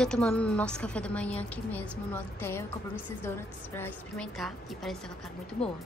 dia tomando nosso café da manhã aqui mesmo no hotel. Compramos esses donuts pra experimentar e parece ter uma cara muito boa.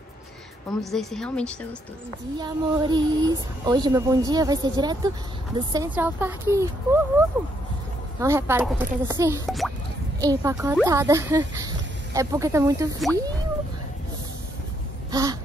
Vamos dizer se realmente tá gostoso. Bom dia, amores! Hoje meu bom dia vai ser direto do Central Park. Uhul! Não repare que eu tô toda assim, empacotada. É porque tá muito frio. Ah,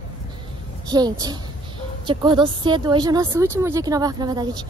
gente, a gente acordou cedo. Hoje é o nosso último dia aqui no York. Na verdade, a gente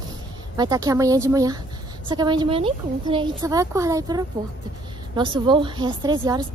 vai estar aqui amanhã de manhã. Só que amanhã de manhã nem conta, né? A gente só vai acordar aí pro aeroporto. Nosso voo é às 13 horas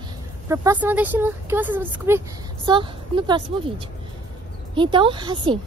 pro próximo destino que vocês vão descobrir só no próximo vídeo. Então, assim,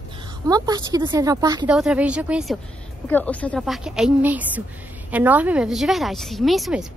uma parte aqui do Central Park da outra vez a gente já conheceu. Porque o Central Park é imenso. Enorme mesmo, de verdade, assim, imenso mesmo.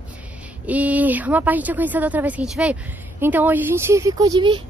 E uma parte a gente já conheceu da outra vez que a gente veio. Então hoje a gente ficou de vir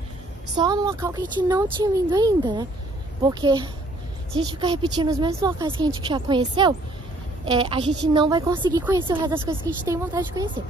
só no local que a gente não tinha vindo ainda, né? Porque se a gente ficar repetindo os mesmos locais que a gente já conheceu, é, a gente não vai conseguir conhecer o resto das coisas que a gente tem vontade de conhecer.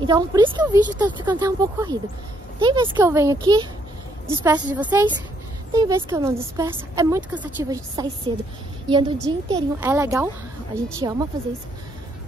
Então, por isso que o vídeo tá ficando até um pouco corrido. Tem vezes que eu venho aqui, despeço de vocês, tem vezes que eu não despeço. É muito cansativo a gente sair cedo e anda o dia inteirinho. É legal, a gente ama fazer isso,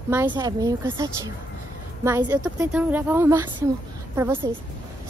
mas é meio cansativo. Mas eu tô tentando gravar o máximo pra vocês.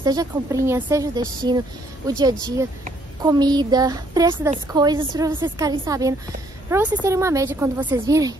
Seja comprinha, seja destino, o dia a dia, comida, preço das coisas, pra vocês ficarem sabendo. Pra vocês terem uma média quando vocês virem,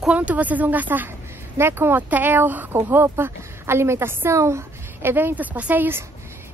quanto vocês vão gastar, né? Com hotel, com roupa, alimentação, eventos, passeios.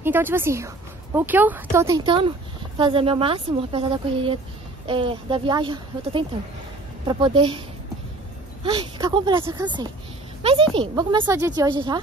Então, tipo assim, o que eu tô tentando fazer meu máximo, apesar da correria é, da viagem, eu tô tentando. Pra poder... Ai, ficar com pressa, eu cansei. Mas enfim, vou começar o dia de hoje já.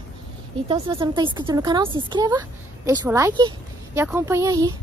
Então, se você não tá inscrito no canal, se inscreva, deixa o like e acompanhe aí.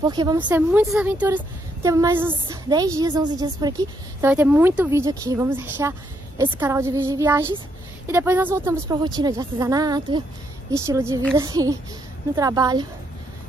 Porque vamos ter muitas aventuras. Temos mais uns 10 dias, 11 dias por aqui. Então vai ter muito vídeo aqui. Vamos deixar esse canal de vídeo de viagens. E depois nós voltamos pra rotina de artesanato, estilo de vida assim, no trabalho.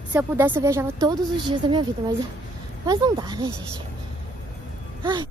Se eu pudesse, eu viajava todos os dias da minha vida, mas, mas não dá, né, gente? Ai.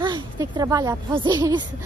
Ai, tem que trabalhar pra fazer isso.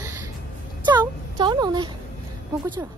Tchau. Tchau não, né? Vamos continuar.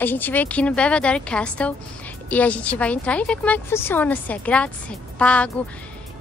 A gente veio aqui no Belvedere Castle e a gente vai entrar e ver como é que funciona, se é grátis, se é pago.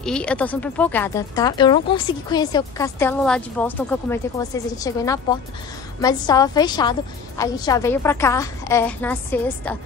E eu tô super empolgada, tá? Eu não consegui conhecer o castelo lá de Boston que eu comentei com vocês, a gente chegou aí na porta, mas estava fechado. A gente já veio pra cá é, na sexta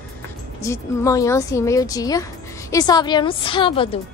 de manhã, assim, meio-dia, e só abria no sábado.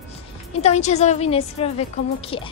Então a gente resolveu vir nesse pra ver como que é.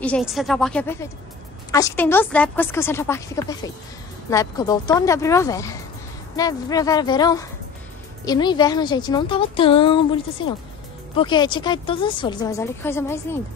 E, gente, Central Park é perfeito. Acho que tem duas épocas que o Central Park fica perfeito. Na época do outono e da primavera. Né? Primavera, verão. E no inverno, gente, não tava tão bonito assim, não. Porque tinha caído todas as folhas, mas olha que coisa mais linda.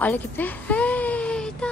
Olha que perfeita!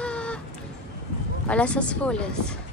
Olha essas folhas.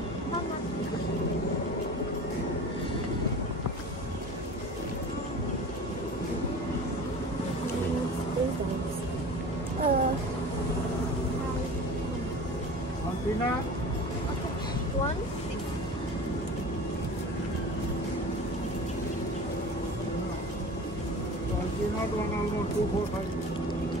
Renault 1 almost 245.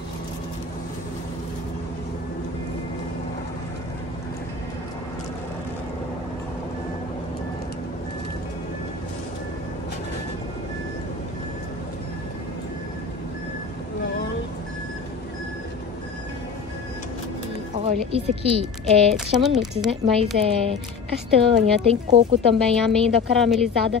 Olha, isso aqui é, se chama nuts, né? Mas é castanha, tem coco também, amêndoa caramelizada.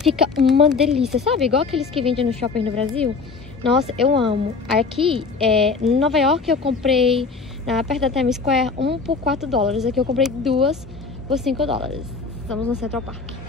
Fica uma delícia, sabe? Igual aqueles que vendem no shopping no Brasil. Nossa, eu amo. Aqui, é, em Nova York, eu comprei, na, perto da Times Square, um por 4 dólares. Aqui eu comprei duas por 5 dólares. Estamos no Central Park.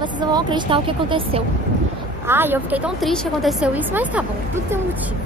Vocês não vão acreditar o que aconteceu. Ai, eu fiquei tão triste que aconteceu isso, mas tá bom, tudo tem um motivo.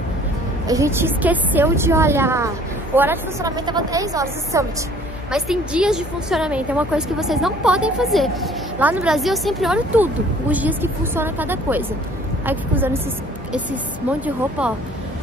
A gente esqueceu de olhar. O horário de funcionamento tava 10 horas do Summit. Mas tem dias de funcionamento, é uma coisa que vocês não podem fazer. Lá no Brasil eu sempre olho tudo, os dias que funciona cada coisa. Aí eu fico usando esses, esses monte de roupa, ó,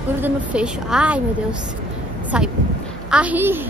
gruda no fecho. Ai, meu Deus, saiu. Aí,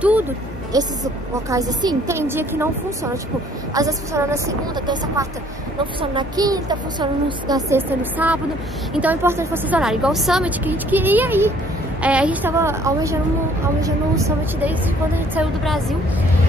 tudo esses locais assim, tem dia que não funciona. Tipo, às vezes funciona na segunda, terça, quarta, não funciona na quinta, funciona na sexta, no sábado. Então é importante vocês olharem. Igual o Summit, que a gente queria ir. É, a gente tava almejando, almejando o Summit desde quando a gente saiu do Brasil.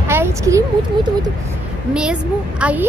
Aí a gente queria muito, muito, muito mesmo. Aí,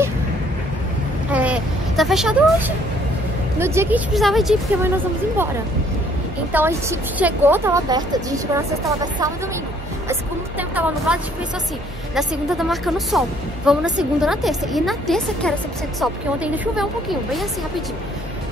é, tá fechado hoje. No dia que a gente precisava de ir, porque amanhã nós vamos embora. Então a gente chegou, tava aberta, a gente chegou na sexta, tava aberta sábado e domingo. Mas como o tempo tava nublado, a gente pensou assim, na segunda tá marcando sol. Vamos na segunda na terça. E na terça que era 100% sol, porque ontem ainda choveu um pouquinho, bem assim, rapidinho.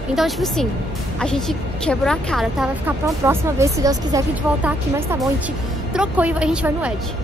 Então, tipo assim, a gente quebrou a cara, tá? Vai ficar pra uma próxima vez, se Deus quiser, a gente voltar aqui, mas tá bom, a gente trocou e a gente vai no Ed.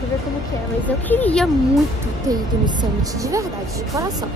Pra ver como que é, mas eu queria muito ter ido no Summit, de verdade, de coração.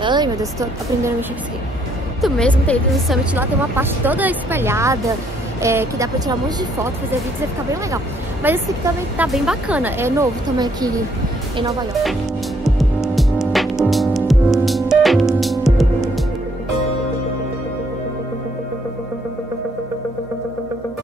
Ai, meu Deus, tô aprendendo a mexer com isso aqui. Muito mesmo ter ido no Summit, lá tem uma parte toda espelhada, é, que dá pra tirar um monte de foto, fazer vídeos, vai ficar bem legal. Mas esse também tá bem bacana, é novo também aqui em Nova York.